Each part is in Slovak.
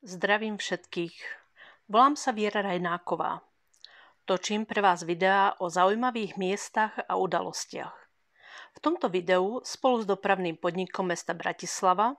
Zdravím všetkých. Volám sa Viera Rajnáková. Točím pre vás videá o zaujímavých miestach a udalostiach. V tomto videu spolu s dopravným podnikom mesta Bratislava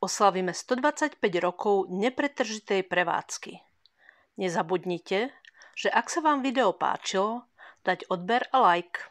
oslavíme 125 rokov nepretržitej prevádzky. Nezabudnite, že ak sa vám video páčilo, dať odber a like.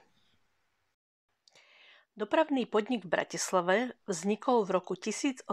Dopravný podnik v Bratislave vznikol v roku 1895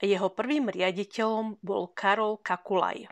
a jeho prvým riaditeľom bol Karol Kakulaj.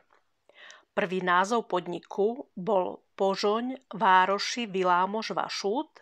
Prvý názov podniku bol Požoň Vároši Vilámoš Vašút,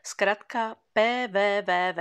skratka PVVV,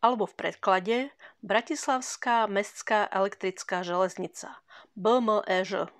alebo v predklade Bratislavská mestská elektrická železnica, BMEŽ.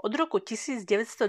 Od roku 1922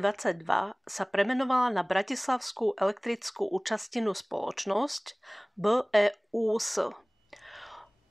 sa premenovala na Bratislavskú elektrickú účastinnú spoločnosť BEUS.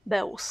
BEUS.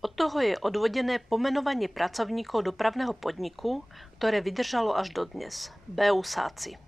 Od toho je odvodené pomenovanie pracovníkov dopravného podniku, ktoré vydržalo až dodnes. BEUSáci.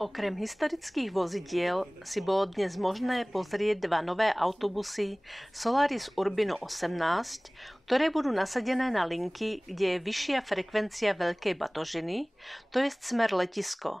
Okrem historických vozidiel si bolo dnes možné pozrieť dva nové autobusy Solaris Urbino 18, ktoré budú nasadené na linky, kde je vyššia frekvencia veľkej batožiny, to je smer letisko.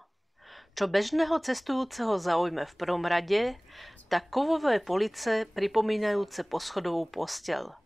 Čo bežného cestujúceho zaujme v prvom rade, tak kovové police pripomínajúce poschodovú postel.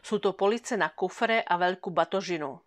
Sú to police na kufre a veľkú batožinu.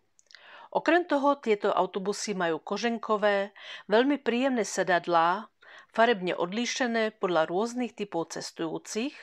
Okrem toho tieto autobusy majú koženkové, veľmi príjemné sedadlá, farebne odlíšené podľa rôznych typov cestujúcich,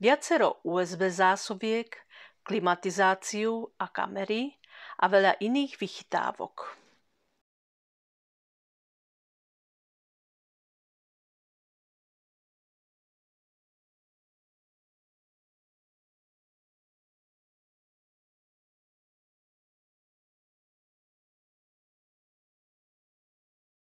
viacero USB zásobiek, klimatizáciu a kamery a veľa iných vychytávok.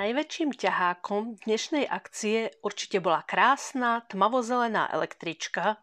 Najväčším ťahákom dnešnej akcie určite bola krásna tmavozelená električka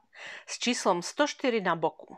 s číslom 104 na boku.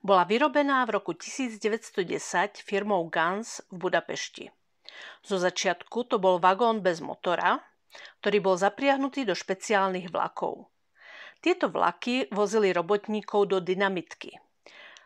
Bola vyrobená v roku 1910 firmou Gans v Budapešti. Zo začiatku to bol vagón bez motora, ktorý bol zapriahnutý do špeciálnych vlakov. Tieto vlaky vozili robotníkov do dynamitky –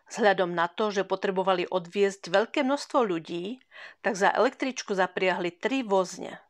Vzhľadom na to, že potrebovali odviesť veľké množstvo ľudí, tak za električku zapriahli tri vozne.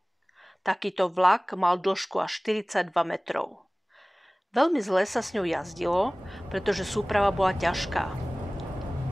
Takýto vlak mal dĺžku až 42 metrov. Veľmi zle sa s ňou jazdilo, pretože súprava bola ťažká.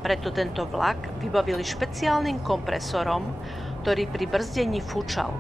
Preto tento vlak vybavili špeciálnym kompresorom, ktorý pri brzdení fúčal.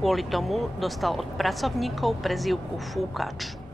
Kvôli tomu dostal od pracovníkov prezývku fúkač.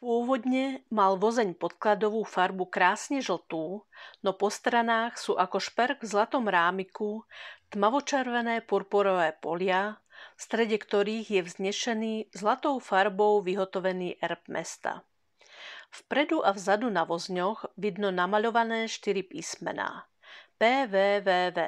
Pôvodne mal vozeň podkladovú farbu krásne žltú, no po stranách sú ako šperk v zlatom rámiku tmavočervené purpurové polia, v strede ktorých je vznešený zlatou farbou vyhotovený erb mesta. Vpredu a vzadu na vozňoch vidno namaľované štyri písmená. PVVV.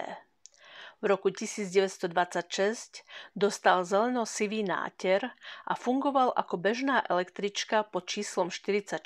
V roku 1926 dostal zeleno-sivý náter a fungoval ako bežná električka pod číslom 44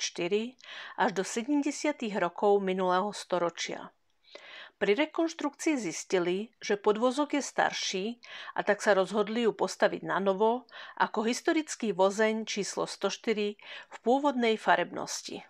až do 70. rokov minulého storočia. Pri rekonštrukcii zistili, že podvozok je starší a tak sa rozhodli ju postaviť na novo ako historický vozeň číslo 104 v pôvodnej farebnosti.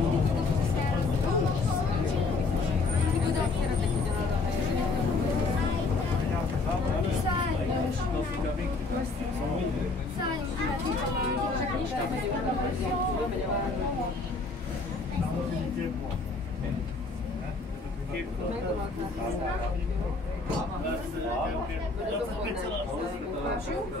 Brasil,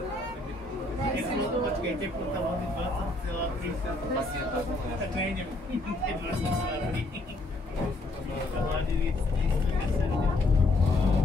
Thank you.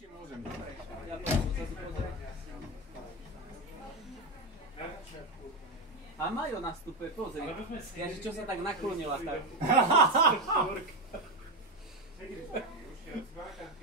20,3. Tak nejdem 20,3. Hladiny 310. A Majo na stupe, pozri. Ježiš, čo sa tak naklonila tak.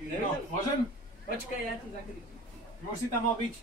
No, môžem? Počkaj, ja ti zakrytím. Môž si tam mal byť?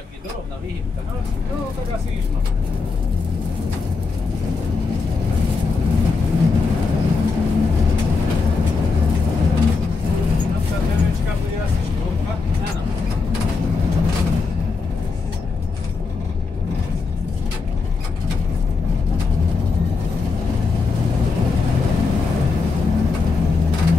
Išlo už, však je dorovna vyhybka. No, no, tak asi